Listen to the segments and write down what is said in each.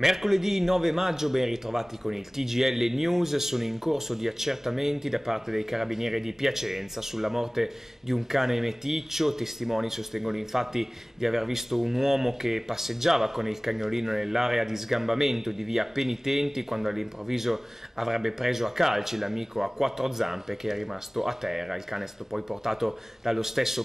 Mercoledì 9 maggio, ben ritrovati con il TGL News, sono in corso di accertamenti da parte dei carabinieri di Piacenza sulla morte di un cane meticcio. Testimoni sostengono infatti di aver visto un uomo che passeggiava con il cagnolino nell'area di sgambamento di via Penitenti quando all'improvviso avrebbe preso a calci l'amico a quattro zampe che è rimasto a terra. Il cane è stato poi portato dallo stesso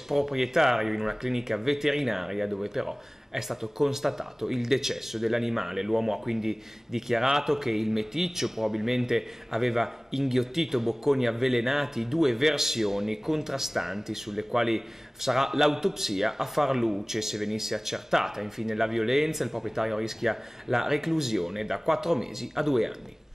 proprietario in una clinica veterinaria dove però è stato constatato il decesso dell'animale. L'uomo ha quindi dichiarato che il meticcio probabilmente aveva inghiottito bocconi avvelenati, due versioni contrastanti sulle quali sarà l'autopsia a far luce se venisse accertata. Infine la violenza, il proprietario rischia la reclusione da quattro mesi a due anni.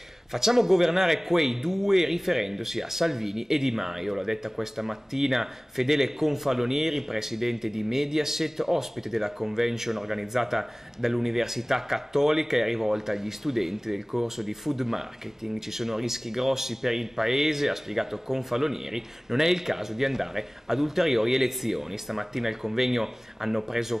Facciamo governare quei due riferendosi a Salvini e Di Maio, l'ha detta questa mattina Fedele Confalonieri, presidente di Mediaset, ospite della convention organizzata dall'Università Cattolica e rivolta agli studenti del corso di food marketing. Ci sono rischi grossi per il paese, ha spiegato Confalonieri, non è il caso di andare ad ulteriori elezioni. Stamattina al convegno hanno preso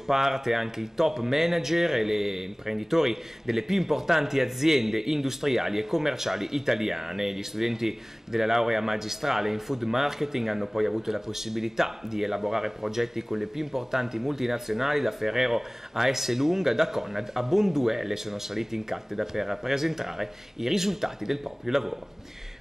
parte anche i top manager e le imprenditori delle più importanti aziende industriali e commerciali commerciali italiane. Gli studenti della laurea magistrale in food marketing hanno poi avuto la possibilità di elaborare progetti con le più importanti multinazionali da Ferrero a S. Lunga, da Conad a Bonduelle sono saliti in cattedra per presentare i risultati del proprio lavoro.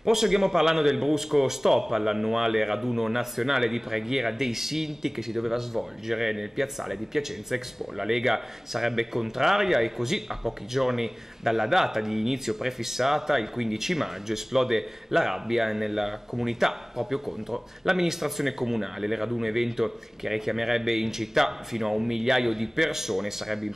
Proseguiamo parlando del brusco stop all'annuale raduno nazionale di preghiera dei Sinti che si doveva svolgere nel piazzale di Piacenza Expo. La Lega sarebbe contraria e così a pochi giorni dalla data di inizio prefissata, il 15 maggio, esplode la rabbia nella comunità proprio contro l'amministrazione comunale. Il raduno evento che richiamerebbe in città fino a un migliaio di persone sarebbe in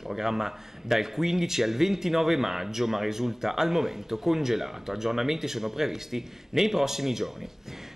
programma dal 15 al 29 maggio ma risulta al momento congelato. Aggiornamenti sono previsti nei prossimi giorni.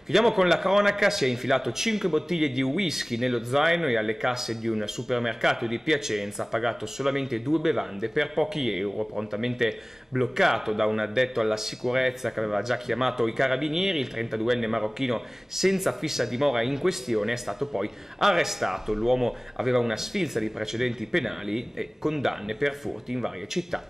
Chiudiamo con la cronaca, si è infilato 5 bottiglie di whisky nello zaino e alle casse di un supermercato di Piacenza ha pagato solamente due bevande per pochi euro, prontamente bloccato da un addetto alla sicurezza che aveva già chiamato i carabinieri, il 32enne marocchino senza fissa dimora in questione è stato poi arrestato. L'uomo aveva una sfilza di precedenti penali e condanne per furti in varie città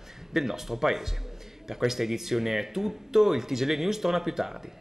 del nostro paese. Per questa edizione è tutto, il TGL News torna più tardi.